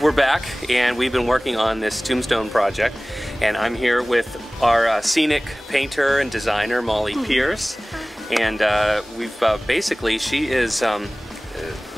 we're back and we've been working on this tombstone project and I'm here with our uh, scenic painter and designer Molly mm -hmm. Pierce and uh, we've uh, basically she is um,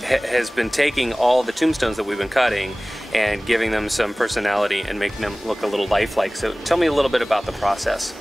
ha has been taking all the tombstones that we've been cutting and giving them some personality and making them look a little lifelike. So tell me a little bit about the process.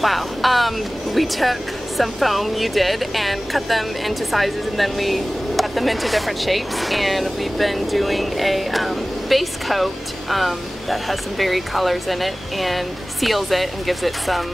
Wow. Um, we took some foam, you did, and cut them into sizes and then we cut them into different shapes and we've been doing a um, base coat um, that has some varied colors in it and seals it and gives it some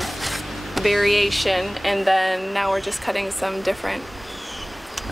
variation and then now we're just cutting some different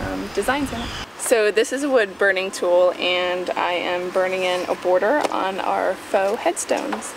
um, designs in it. So this is a wood burning tool and I am burning in a border on our faux headstones.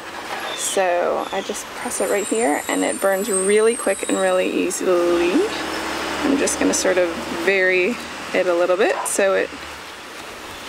So I just press it right here and it burns really quick and really easily. I'm just going to sort of vary it a little bit so it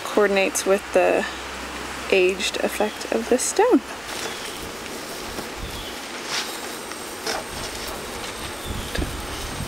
coordinates with the aged effect of the stone.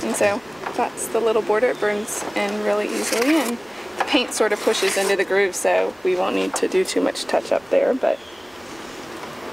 And so that's the little border. It burns in really easily and the paint sort of pushes into the groove so we won't need to do too much touch up there but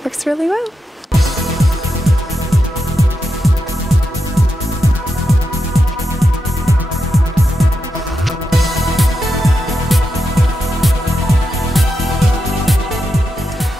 works really well.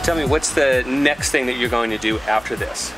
Tell me, what's the next thing that you're going to do after this?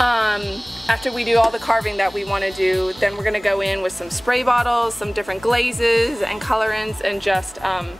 Um, after we do all the carving that we want to do, then we're going to go in with some spray bottles, some different glazes and colorants, and just um,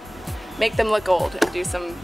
make them look old and do some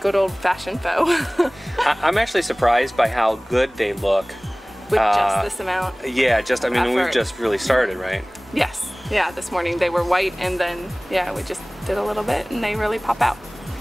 good old fashioned faux. I'm actually surprised by how good they look. With uh, just this amount. Yeah, just, I mean, effort. we've just really started, right? Yes, yeah, this morning they were white and then, yeah, we just did a little bit and they really pop out.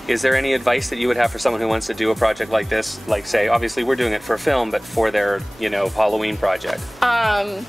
Is there any advice that you would have for someone who wants to do a project like this? Like say, obviously we're doing it for film, but for their, you know, Halloween project? Um,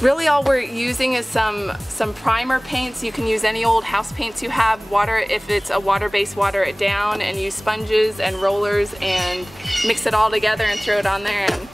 really all we're using is some, some primer paints. You can use any old house paints you have. Water, if it's a water-based, water it down and use sponges and rollers and mix it all together and throw it on there and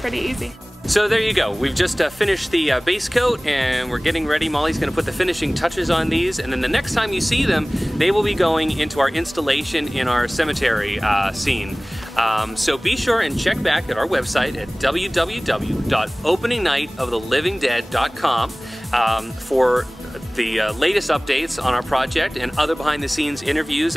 pretty easy. So there you go. We've just uh, finished the uh, base coat and we're getting ready. Molly's gonna put the finishing touches on these and then the next time you see them, they will be going into our installation in our cemetery uh, scene. Um, so be sure and check back at our website at www.openingnightofTheLivingDead.com um, for the uh, latest updates on our project and other behind the scenes interviews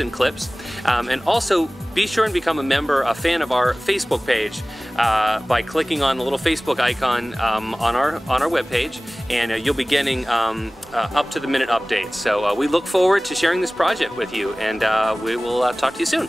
and clips. Um, and also be sure and become a member, a fan of our Facebook page uh, by clicking on the little Facebook icon um, on our on our webpage and uh, you'll be getting um, uh, up to the minute updates. So uh, we look forward to sharing this project with you and uh, we will talk to you soon.